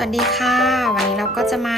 สวัสดีค่ะ วันนี้เราก็จะมา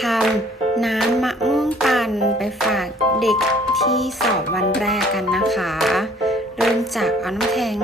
ทำน้ำมะม่วงปั่นไปฝากเด็กที่สอบวันแรกกันนะคะ เริ่มจากเอาน้ำแข็ง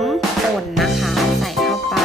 ป่นนะคะ ใส่เข้าไป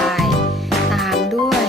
ตามด้วย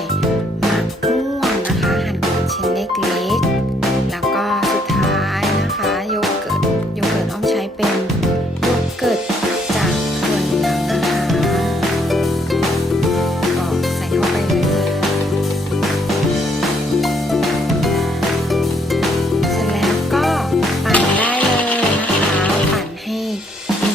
มะม่วงนะคะ หั่นเป็นชิ้นเล็กๆ แล้วก็สุดท้ายนะคะ โยเกิร์ตโยเกิร์ตอ้อมใช้เป็นโยเกิร์ต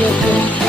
Thank you.